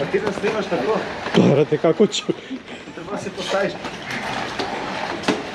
A ti nas snimaš tako? Brate, kako ću? Treba se postaviš.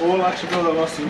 Ovo lakše bilo da nosim.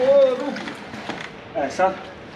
O, ruku. E, sad?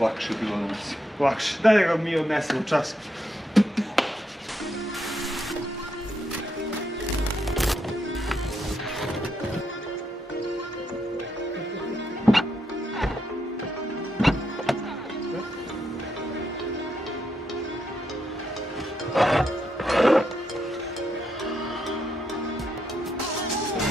Lakše bilo da nosim. Lakše. Daj da ga mi odnesemo čas.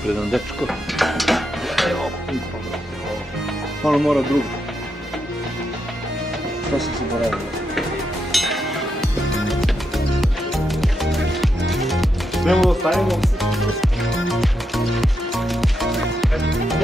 Napredan dečko. Malo mora drugo. Što sam se boravio? Nemo da ostavimo.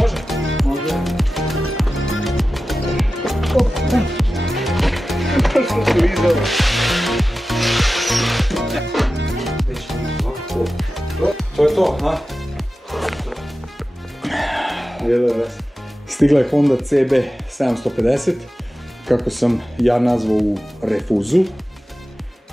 Može? Može. Što? To je to, ha? Stigla je Honda CB 750, kako sam ja nazvao u refuzu.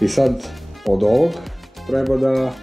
I sad od ovog treba da,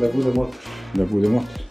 Da bude motor. da bude motor.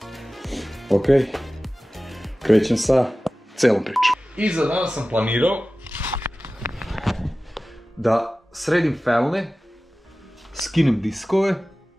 Ok, krećem sa celom pričom. I za danas sam planirao da sredim felne, skinem diskove,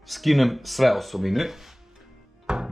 skinem sve osobine,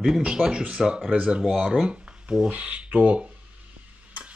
vidim šta ću sa rezervoarom, pošto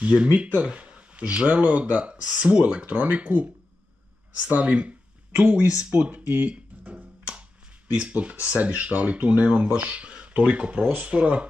je Mitar želeo da svu elektroniku stavim tu ispod i ispod sedišta, ali tu nemam baš toliko prostora.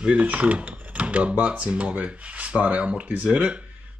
Vidjet ću da bacim ove stare amortizere,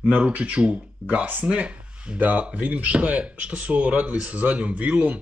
naručit ću gasne, da vidim šta, je, šta su ovo radili sa zadnjom vilom,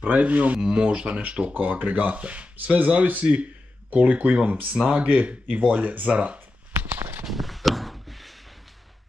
prednjom, možda nešto oko agregata. Sve zavisi koliko imam snage i volje za rad.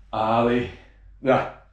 Ali, da,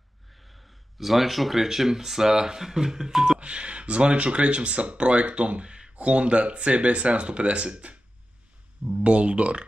Zvanično krećem sa... Zvanično krećem sa projektom Honda CB750. Boldor.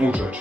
Užač.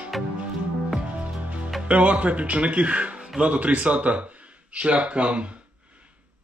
Evo ovakva je nekih 2 do 3 sata šljakam,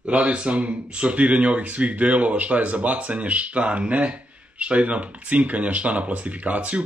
radio sam sortiranje ovih svih delova, šta je za bacanje, šta ne, šta ide na cinkanje, šta na plastifikaciju.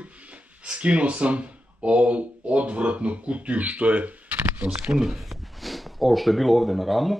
Skinuo sam ovu odvratnu kutiju što je, sekundu, ovo što je bilo ovdje na ramu,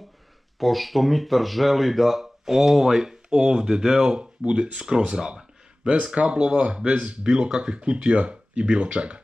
pošto Mitar želi da ovaj ovdje deo bude skroz ravan. Bez kablova, bez bilo kakvih kutija i bilo čega.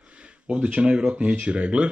Ovdje će najvjerojatnije ići regler.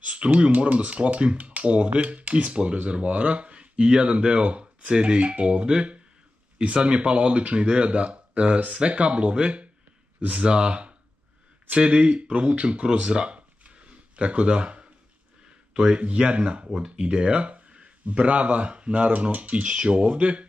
Struju moram da sklopim ovdje, ispod rezervoara i jedan deo CDI ovdje. I sad mi je pala odlična ideja da e, sve kablove za CDI provučem kroz zrak. Tako da, to je jedna od ideja. Brava, naravno, ići će ovdje,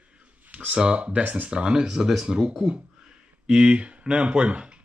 sa desne strane, za desnu ruku. I nemam pojma.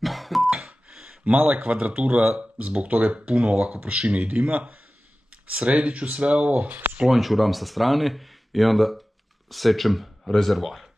Mala je kvadratura, zbog toga je puno ovako prašine i dima. Sredit ću sve ovo, sklonit ću ram sa strane i onda sečem rezervoar.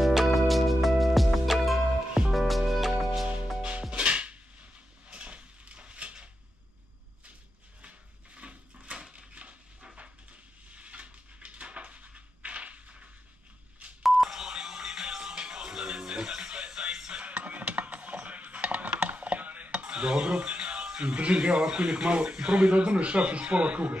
Drži ga ovako uvijek malo i probaj da odvrneš šraf još pola kruga.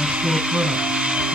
Nešto otvara,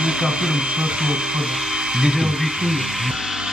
ne kapiram šta tu otvara. Gdje odikuje.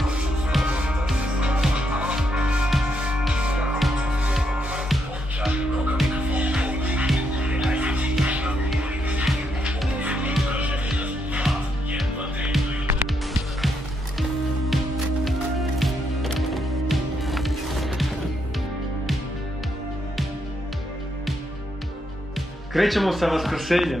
Krećemo sa vaskrsenjem.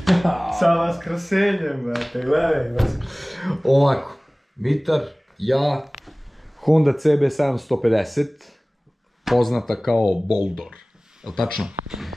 sa vaskrsenjem, brate, gledaj vas. Ovako, Mitar, ja, Honda CB 750, poznata kao Boldor. Je li tačno?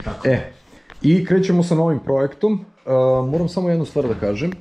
Tako. E, i krećemo sa novim projektom. Uh, moram samo jednu stvar da kažem.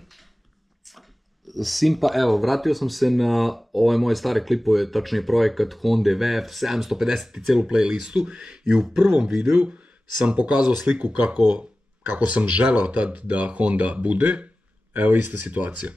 Simpa, evo, vratio sam se na ove moje stare klipove, tačnije projekat Honda VF 750 i celu playlistu i u prvom videu sam pokazao sliku kako, kako sam želeo tad da Honda bude. Evo ista situacija.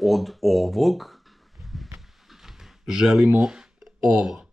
Od ovog želimo ovo.